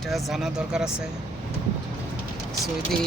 এটা জানা দরকার আছে। Saudi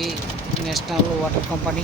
national water company.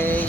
এই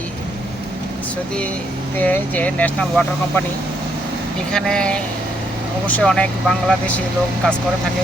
সৌদিতে যে ন্যাশনাল ওয়াটার কোম্পানি, এখানে অবশ্যই অনেক বাংলাদেশি লোক কাজ করে থাকে।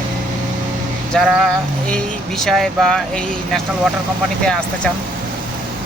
যারা এই বিষয় বা এই ন্যাশনাল ওয়াটার কোম্পানিতে আসতে চান,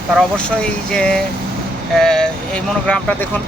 তারা অবশ্যই যে এই মনোগ্রামটা দেখুন।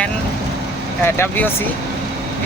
এন ডাব্লিউসি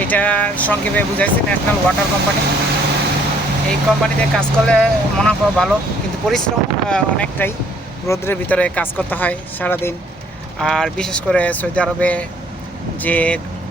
এটা সংক্ষেপে বুঝাইছে ন্যাশনাল ওয়াটার কোম্পানি এই কোম্পানিতে কাজ করলে মুনাফা ভালো, কিন্তু পরিশ্রম অনেকটাই রোদ্রের ভিতরে কাজ করতে হয় সারাদিন। আর বিশেষ করে সৌদি আরবে যে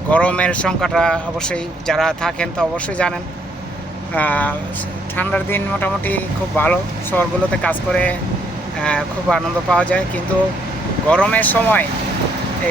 গরমের সংখ্যাটা অবশ্যই যারা থাকেন তো অবশ্যই জানেন। ঠান্ডার দিন মোটামুটি খুব ভালো, শহরগুলোতে কাজ করে খুব আনন্দ পাওয়া যায়। কিন্তু গরমের সময়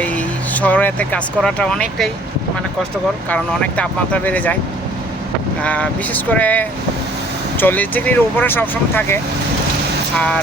এই শহরেতে কাজ করাটা অনেকটাই মানে কষ্টকর, কারণ অনেক তাপমাত্রা বেড়ে যায়। বিশেষ করে চল্লিশ ডিগ্রির উপরে সবসময় থাকে, আর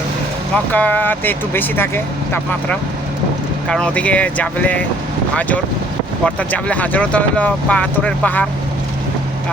মক্কাতে একটু বেশি থাকে তাপমাত্রা, কারণ ওদিকে জাবলে হাজর, অর্থাৎ জাবলে তো হলো পাথরের পাহাড়,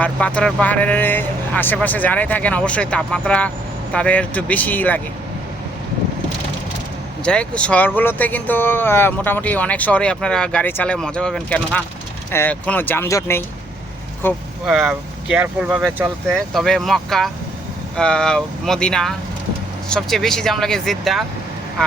আর পাথরের পাহাড়ের আশেপাশে যারাই থাকেন অবশ্যই তাপমাত্রা তাদের একটু বেশিই লাগে। যাই হোক, শহরগুলোতে কিন্তু মোটামুটি অনেক শহরে আপনারা গাড়ি চালায় মজা পাবেন। কেননা কোনো যানজট নেই। খুব কেয়ারফুলভাবে চলতে। তবে মক্কা মদিনা, সবচেয়ে বেশি জাম লাগে জিদ্দা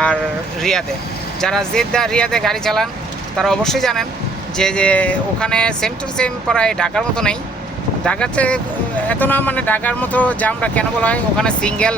আর রিয়াদে। যারা জিদ্দা, রিয়াদে গাড়ি চালান, তারা অবশ্যই জানেন যে যে ওখানে সেম টু সেম প্রায় ঢাকার মতো নেই। ঢাকাতে, এত না মানে ঢাকার মতো জামটা কেন বলা হয়, ওখানে সিঙ্গেল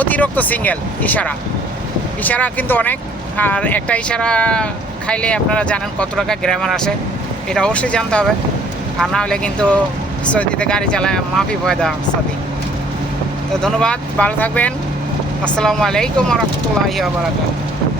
অতিরিক্ত সিঙ্গেল ইশারা। ইশারা কিন্তু অনেক। আর একটা ইশারা খাইলে আপনারা জানেন কত টাকা গ্রামার আসে, এটা অবশ্যই জানতে হবে। আর না হলে কিন্তু সৌদিতে গাড়ি চালায় মাফি ভয় ফয়দা সাদি তো ধন্যবাদ, ভালো থাকবেন। আসসালামু আলাইকুম রহমতুল্লাহি বারাকাতুহু।